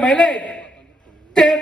หมายเลขเจ็ด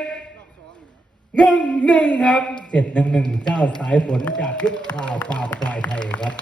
หนึ่งหนึ่งครับเจ็ดหนึ่งหนึ่งเจ้าสายฝนจากยุทธภาฟาร์มปลายไทยครับ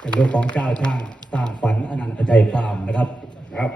เป็นลูกของเจ้าช่างสร้างฝันอนันตชัยฟาร์มนะครับครับ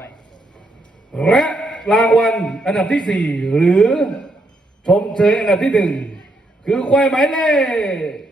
และรางวัลอันดับที่สี่หรือชมเชยอันดับที่หนึ่งคือควายหมายเลข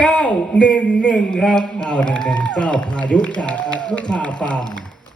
เก้าหนึ่งหนึ่งครับ เก้าหนึ่งหนึ่งเจ้าพายุจากอนุชาฟาร์ม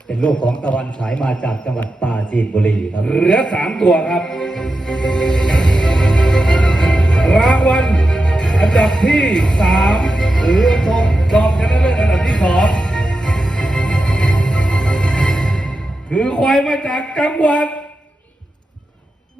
เป็นลูกของตะวันฉายมาจากจังหวัดปราจีนบุรีครับ เหลือสามตัวครับ รางวัลอันดับที่สามหรือทงรองชนะเลิศอันดับที่สองคือควายมาจากจังหวัด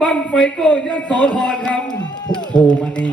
บ้านไฟโก้ยโสธรครับทุกภูมณี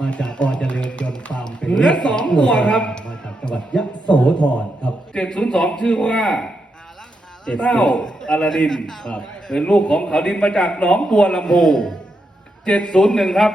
มาจากอเจริญยนต์ฟาร์มเป็นเหลือสองตัวครับ มาจากจังหวัดยะโสธรครับ702ชื่อว่าเจ็ดเต้าอาลาดินครับเป็นลูกของเขาดินมาจากหนองบัวลำพู701ครับ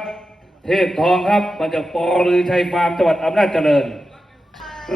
เทพทองครับมาจากปอรือชัยฟาร์มจังหวัดอำนาจเจริญ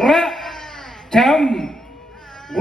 และแชมป์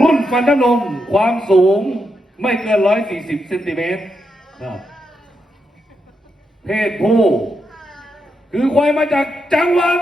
รุ่นฟันน้ำนมความสูงไม่เกิน 140เซนติเมตรครับ เพศผู้ คือควายมาจากจังหวัด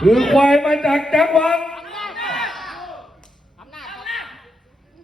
คือควายมาจากจังหวัด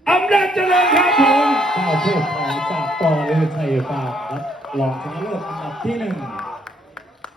อำนาจเจริญครับผมเจ้าเทพทองจากปอเรือชัยฟาร์มครับรองชนะเลิศอันดับที่หนึ่ง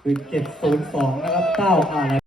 คือ702 นะครับเต้าอา